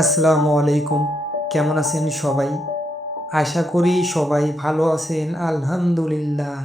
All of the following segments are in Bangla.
আসসালামু আলাইকুম। কেমন আছেন সবাই? আশা করি সবাই ভালো আছেন, আলহামদুলিল্লাহ।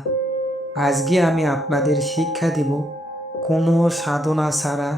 আজকে আমি আপনাদের শিক্ষা দিব, কোনো সাধনা ছাড়া,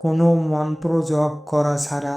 কোনো মন্ত্র জপ করা ছাড়া,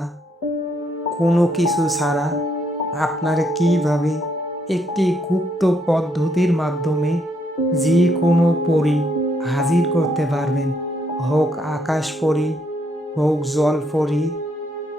কোনো কিছু ছাড়া আপনারা কীভাবে একটি গুপ্ত পদ্ধতির মাধ্যমে যে কোনো পরি হাজির করতে পারবেন। হোক আকাশ পরি, হোক জল পরি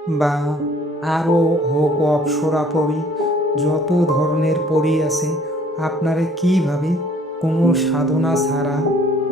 বা আরও হোক অপসরা পরি, যত ধরনের পরি আছে, আপনারা কীভাবে কোনো সাধনা ছাড়া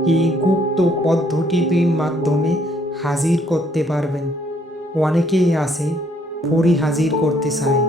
এই গুপ্ত পদ্ধতিটির মাধ্যমে হাজির করতে পারবেন? অনেকেই আছে পরি হাজির করতে চায়,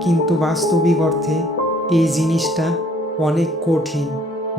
কিন্তু বাস্তবিক অর্থে এই জিনিসটা অনেক কঠিন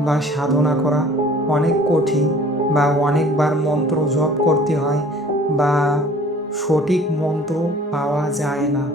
বা সাধনা করা অনেক কঠিন বা অনেকবার মন্ত্র জপ করতে হয় বা সঠিক মন্ত্র পাওয়া যায় না।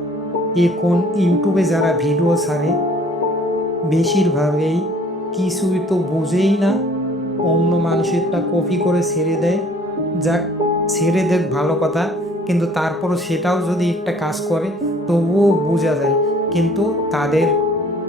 এখন ইউটিউবে যারা ভিডিও ছাড়ে, বেশিরভাগই কিছুই তো বোঝেই না। অন্য মানুষেরটা কপি করে ছেড়ে দেয়। যাক, ছেড়ে দেখ ভালো কথা, কিন্তু তারপরও সেটাও যদি একটা কাজ করে, তবুও বোঝা যায়। কিন্তু তাদের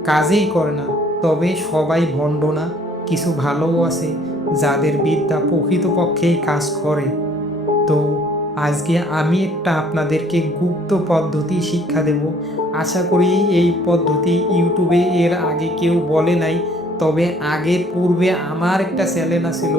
কাজেই করে না, তবে সবাই ভণ্ড না, কিছু ভালোও আছে, যাদের বিদ্যা প্রকৃতপক্ষেই কাজ করে। তো আজকে আমি একটা আপনাদেরকে গুপ্ত পদ্ধতি শিক্ষা দেব। আশা করি এই পদ্ধতি ইউটিউবে এর আগে কেউ বলে নাই, তবে আগে পূর্বে আমার একটা চ্যানেল ছিল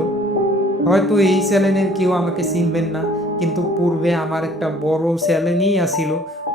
হয়তো এই চ্যানেলের কেউ আমাকে চিনবেন না, কিন্তু পূর্বে আমার একটা বড় চ্যানেলই আসিল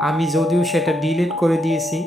আমি যদিও সেটা ডিলিট করে দিয়েছি।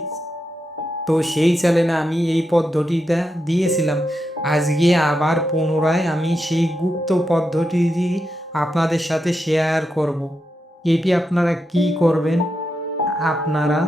তো সেই চ্যানেলে আমি এই পদ্ধতিটা দিয়েছিলাম। আজকে আবার পুনরায় আমি সেই গুপ্ত পদ্ধতিটি আপনাদের সাথে শেয়ার করব। এটি আপনারা কি করবেন? আপনারা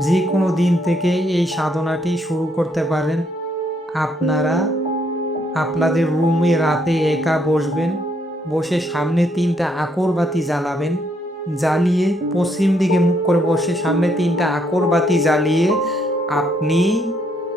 যে কোনো দিন থেকে এই সাধনাটি শুরু করতে পারেন। আপনারা আপনাদের রুমে রাতে একা বসবেন, বসে সামনে তিনটা আকরবাতি জ্বালাবেন, জ্বালিয়ে পশ্চিম দিকে মুখ করে বসে সামনে তিনটা আকরবাতি জ্বালিয়ে আপনি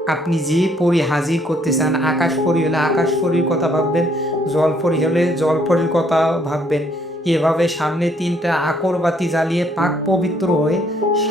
আপনি যে পরি হাজির করতে চান, আকাশ পরি হলে আকাশ পরির কথা ভাববেন, জল পরি হলে জল পরির কথা ভাববেন। এভাবে সামনে তিনটা আকরবাতি জ্বালিয়ে পাক পবিত্র হয়ে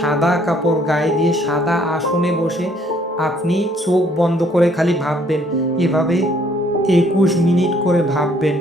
সাদা কাপড় গায়ে দিয়ে সাদা আসনে বসে আপনি চোখ বন্ধ করে খালি ভাববেন। এভাবে একুশ মিনিট করে ভাববেন।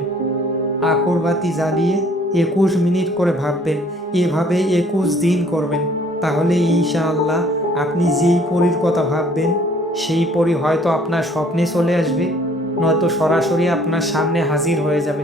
আকরবাতি জ্বালিয়ে একুশ মিনিট করে ভাববেন। এভাবে একুশ দিন করবেন। তাহলে ইনশাআল্লাহ আপনি যেই পরীর কথা ভাববেন, সেই পরি হয়তো আপনার স্বপ্নে চলে আসবে, নয়তো সরাসরি আপনার সামনে হাজির হয়ে যাবে।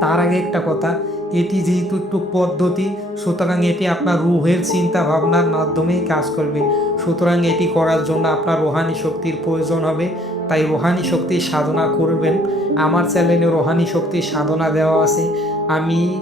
তার আগে একটা কথা, এটি যেহেতু একটু পদ্ধতি, সুতরাং এটি আপনার রুহের চিন্তা ভাবনার মাধ্যমেই কাজ করবে। সুতরাং এটি করার জন্য আপনার রোহানি শক্তির প্রয়োজন হবে। তাই রোহানি শক্তির সাধনা করবেন। আমার চ্যানেলে রোহানি শক্তির সাধনা দেওয়া আছে। আমি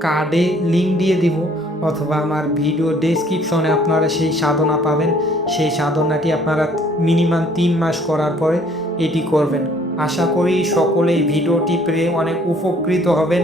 কার্ডে লিঙ্ক দিয়ে দিব অথবা আমার ভিডিও ডেসক্রিপশনে আপনারা সেই সাধনা পাবেন। সেই সাধনাটি আপনারা মিনিমাম তিন মাস করার পরে এটি করবেন। আশা করি সকলেই ভিডিওটি পেয়ে অনেক উপকৃত হবেন।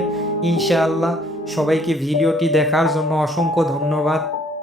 ইনশাআল্লাহ সবাইকে ভিডিওটি দেখার জন্য অসংখ্য ধন্যবাদ।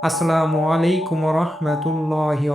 আসসালামু আলাইকুম রহমতুল্লাহি